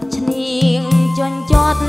ប់ឈ្នៀងជន់ចត់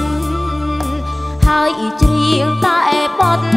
ហើយច្រៀងតែបត់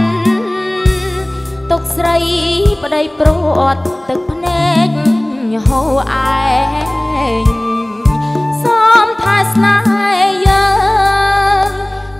ទុកស្រីប្តីព្រាត់ទឹកភ្នែកហូរអែងសំថាស្នេហ៍យើង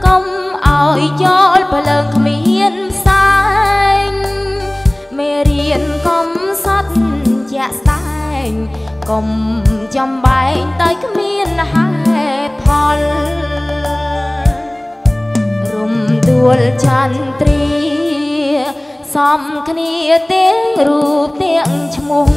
កុំឲ្យយល់ព្រលឹងគ្មានផ្សែងមេរៀនកុំសត់ជាក់ស្ដែងកុំចំបែងតែគ្មានហេតុ ផលរំដួលចន្ទ្រាសំគ្នាទាំងរូបទាំងឈ្មោះ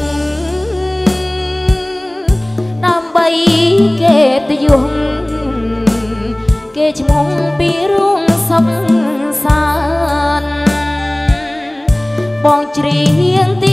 ដើម្បីគេតយុងគេឈ្មោះពីរួងសុខសានបងច្រៀងទៀតទៅ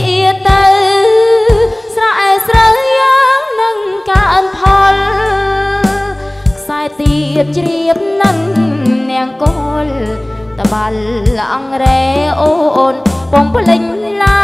បាល់អង្រែអូនបំភ្លេចឡើ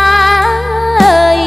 យ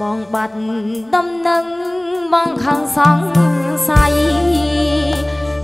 បងបាត់ដំណឹងបងខាងសង្ស័យ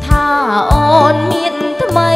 ថាអូនមានថ្មី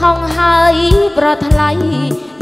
ខំហើយប្រថ្លៃ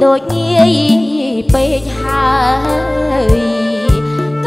ដូចងាយពេកហើយ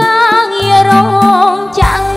ការងាររងចាំងក៏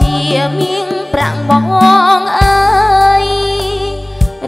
ជាមាងប្រាក់បងអើយ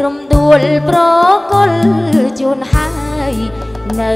រំដួលប្រគល់ជូនហើយ នៅ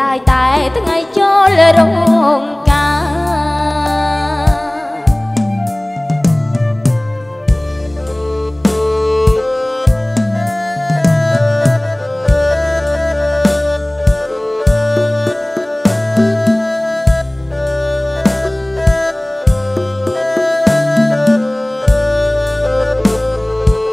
ឡើយតែថ្ងៃចូលរោង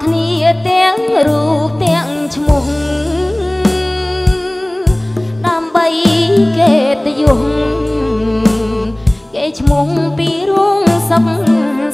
គ្នាទាំងរូបទាំងឈ្មោះដើម្បីគេតយុងគេឈ្មោះពីរួងសុខ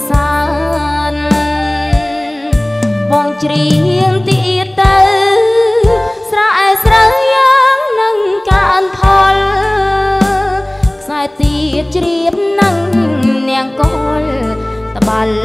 សានបងច្រៀងទៀតទៅស្រែស្រូវយ៉ាងនឹងកើនផលខ្សែទៀតជ្រាបនឹងនាងកូលតបាល់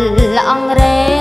អង្រែ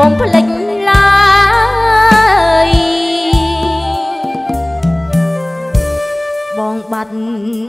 អូនបំភ្លេចឡើយបងបាត់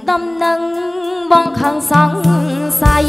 ដំណឹងបងខឹងសង្ស័យ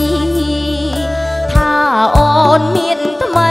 ថាអូនមានថ្មី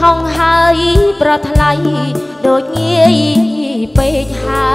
ខំហើយប្រថ្លៃដូចងាយពេកហើ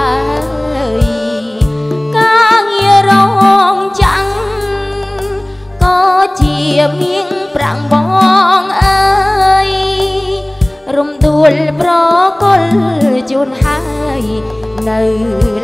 យ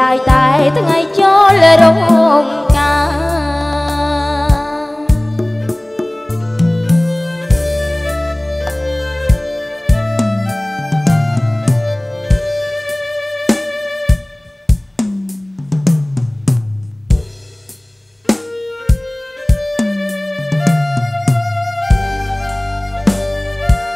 ឡើយតែថ្ងៃចូ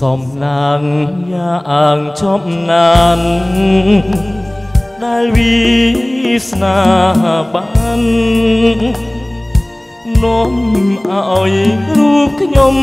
សំណាងយ៉ាងចំណាន ដែលវាស្នាបាននាំឲ្យរូបខ្ញុំ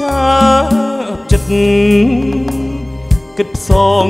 ចាប់ចិត្តគិតផ្សង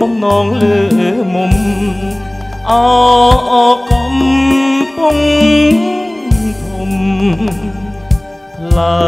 បំណងលើមុំអកំពុងធំ ផ្លើ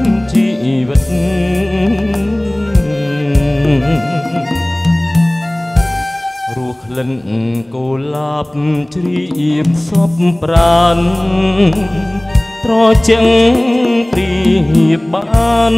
នជីវិតរសក្លិនកូលាបជ្រាបសពប្រានត្រជាំងព្រៀបបាន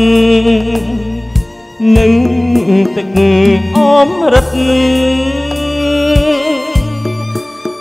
នឹងទឹកអមរិត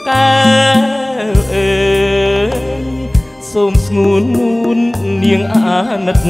កែវអើយសូមស្ងួននួន នាងអាណិត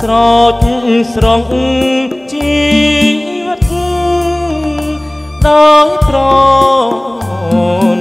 ស្រោចស្រង់ជីវិតដោយប្រ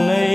ណី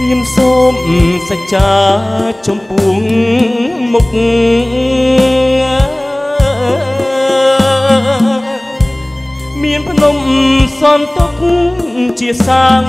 រៀមសូមសច្ចាចំពួងមុខមានភ្នំសន្ទុកជាសាង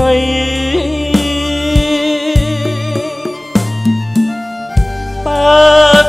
សីបើ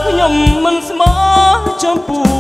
ខ្ញុំមិនស្មោះចំពោះ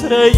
ស្រី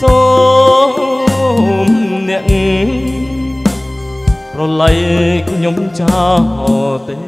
សូមអ្នកប្រឡ័យខ្ញុំចោលទេ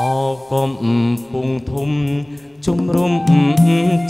អកំពុងធំ ជំរុំ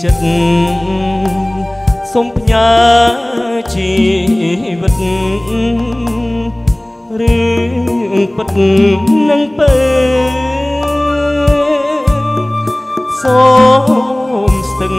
ចិត្តសូមផ្ញើជីវិតរឿងពិតនឹងពើសូមស្ទឹង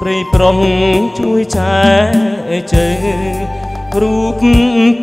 ព្រៃប្រុងជួយចែជើរូប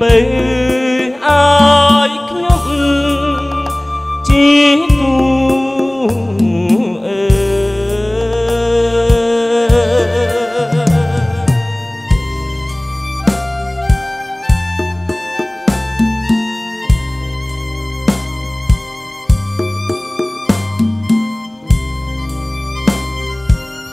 ពើឲ្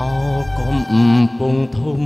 អកំពុងធំ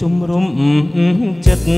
ជំរុំចិត្ត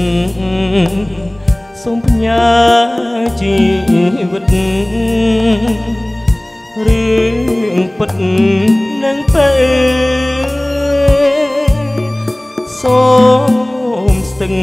សូមផ្ញើជីវិតរឿងពិតនឹងទៅសូមស្ទឹង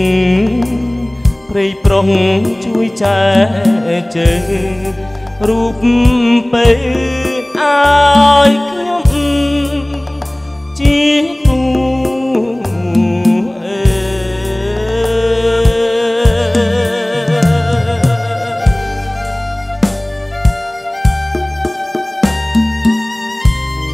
ព្រៃប្រុងជួយចែជើរូបទៅឲ្យ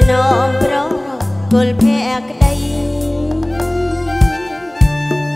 ថ្នមក្រគុលភៈក្តី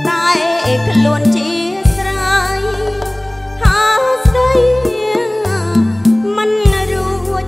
តែខ្លួនជាស្រ័យហៅស្ដីមិនរួច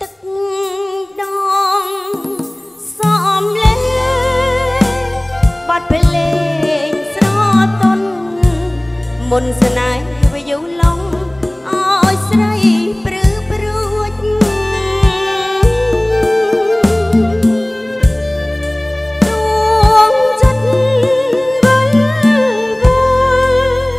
ទឹកដងសំលេបាត់ពេលលេងស្រទន់មុនស្នេហ៍វាយូរ ស្រី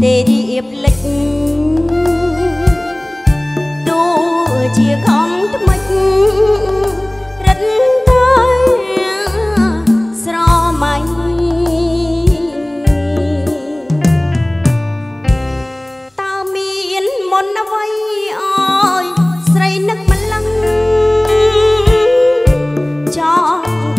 để đi ép lịch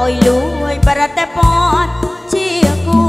ឲ្យលួយប្រតែពតជាគូ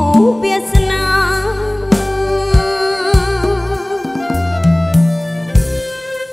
វាសនា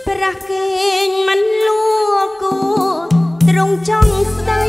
ព្រះកេងមិនលួគូត្រង់ចង់ស្ដី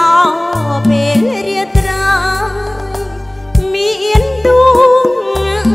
អោពេលរាត្រាមានដួង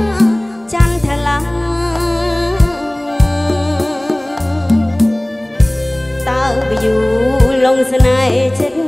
ចន្ទឡាតើយូរ លងស្នេហ៍ចិត្ត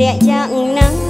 អ្នកយ៉ាងណា